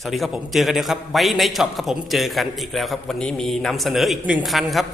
สวัสดีครับผมเจอกันเดียวครับไบในช็อปครับผมเจอกันอีกแล้วครับ วันนี้มีนำเสนออีกหนึ่งคันครับ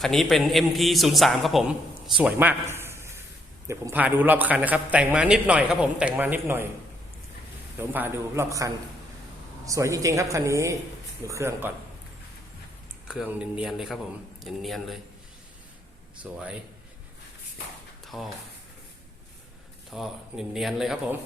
คันนี้เป็น MT03 ครับผมสวยมาก เดี๋ยวผมพาดูรอบคันนะครับ แต่งมานิดหน่อยครับผมแต่งมานิดหน่อย เดี๋ยวผมพาดูรอบคัน สวยจริงๆครับคันนี้ดูเครื่องก่อน เครื่องเนียนๆเลยครับผมเนียนๆเลย สวย ท่อ ท่อเนียนๆเลยครับผม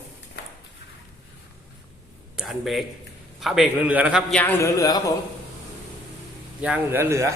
จานเบรกผ้าเบรกเหลือๆนะครับ ยางเหลือๆครับผม ยางเหลือ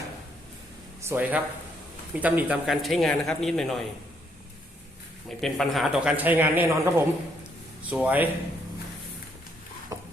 ๆสวยครับ มีตำหนิตามการใช้งานนะครับ นิดหน่อยๆไม่เป็นปัญหาต่อการใช้งานแน่นอนครับผม สวย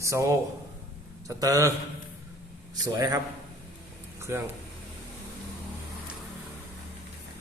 โซสเตอร์สวยครับ เครื่อง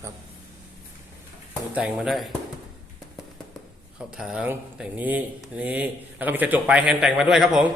ครับมีแต่งมาได้ เข้าถังแต่งนี้นี้แล้วก็มีกระจกปลายแฮนด์แต่งมาด้วยครับผม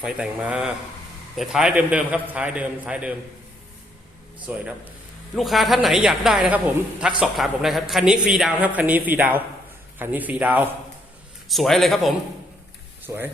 ไฟแต่งมา แต่ท้ายเดิมๆครับ ท้ายเดิม ท้ายเดิม สวยครับ ลูกค้าท่านไหนอยากได้นะครับ ผมทักสอบถามผมได้ครับคันนี้ฟรีดาวครับคันนี้ฟรีดาวคันนี้ฟรีดาวสวยเลยครับผม สวย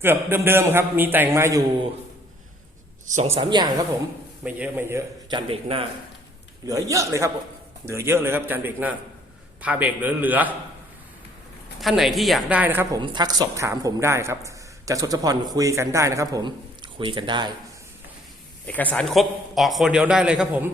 เกือบเดิมๆครับ มีแต่งมาอยู่สองสามอย่างครับผม ไม่เยอะไม่เยอะ จานเบรกหน้า เหลือเยอะเลยครับ เหลือเยอะเลยครับจานเบรกหน้าพาเบรกเหลือเหลือ ท่านไหนที่อยากได้นะครับ ผมทักสอบถามผมได้ครับ จะสดจะผ่อนคุยกันได้นะครับ ผมคุยกันได้ เอกสารครบออกคนเดียวได้เลยครับ ผม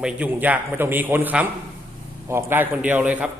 ไม่ยุ่งยากไม่ต้องมีคนค้ำออกได้คนเดียวเลยครับ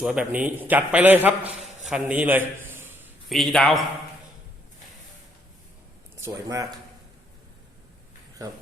สวยๆแบบนี้จัดไปเลยครับคันนี้เลยฟรีดาว สวยมากครับ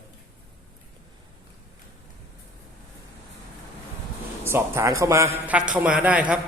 สอบถามเข้ามาทักเข้ามาได้ครับ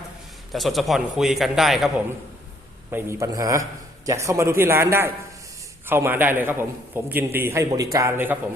จะสดจะผ่อนคุยกันได้ครับผม ไม่มีปัญหา อยากเข้ามาดูที่ร้านได้ เข้ามาได้เลยครับผม ผมยินดีให้บริการเลยครับผม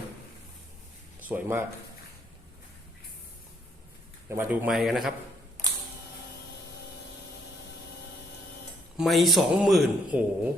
สวยมากเดี๋ยวมาดูไม้กันนะครับ ไม้สองหมื่นโห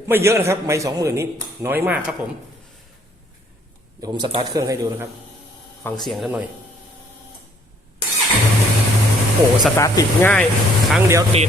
ไม่เยอะนะครับ ไม้สองหมื่นนี้น้อยมากครับผม เดี๋ยวผมสตาร์ทเครื่องให้ดูนะครับ ฟังเสียงกันหน่อย โอ้สตาร์ทติดง่าย ครั้งเดียวติด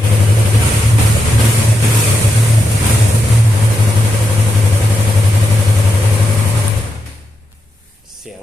เสียง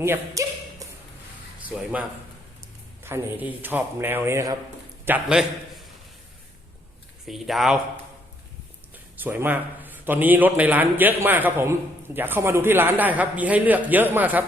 เงียบกิ๊บสวยมาก ท่านไหนที่ชอบแนวนี้นะครับ จัดเลย สีดาว สวยมาก ตอนนี้รถในร้านเยอะมากครับผม อยากเข้ามาดูที่ร้านได้ครับ มีให้เลือกเยอะมากครับ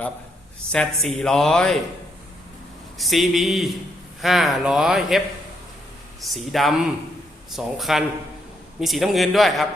ครับ Z 400 CB 500 F สีดำสองคัน มีสีน้ำเงินด้วยครับ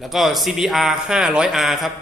แล้วก็ CBR 500R ครับ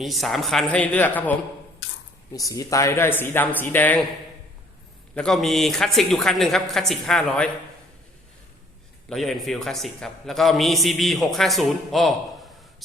มีสามคันให้เลือกครับผม มีสีไตด้วยสีดำสีแดง แล้วก็มีคลาสสิกอยู่คันหนึ่งครับคลาสสิก500 Royal Enfield คลาสสิกครับ แล้วก็มี CB 650อ๋อ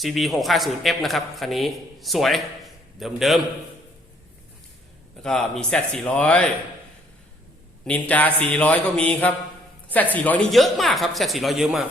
CB 650 F นะครับ คันนี้สวยเดิมๆ แล้วก็มี Z 400 นินจา 400 ก็มีครับ Z 400 นี่เยอะมากครับ Z 400 เยอะมาก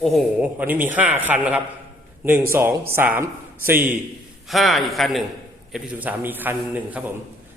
โอ้โหวันนี้มี 5 คันนะครับ 1 2 3 4 5 อีกคันหนึ่ง FP03 มีคันหนึ่งครับผม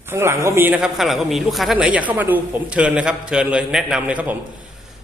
ข้างหลังก็มีนะครับ ข้างหลังก็มีลูกค้าท่านไหนอยากเข้ามาดูผมเชิญเลยครับ เชิญเลยแนะนำเลยครับผม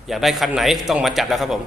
อยากได้คันไหนต้องมาจัดแล้วครับผม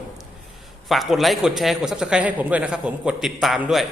ฝากกดไลค์กดแชร์กด subscribe ให้ผมด้วยนะครับผม กดติดตามด้วย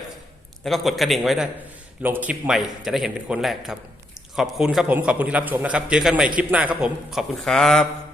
แล้วก็กดกระดิ่งไว้ได้ ลงคลิปใหม่จะได้เห็นเป็นคนแรกครับ ขอบคุณครับผมขอบคุณที่รับชมนะครับ เจอกันใหม่คลิปหน้าครับผมขอบคุณครับ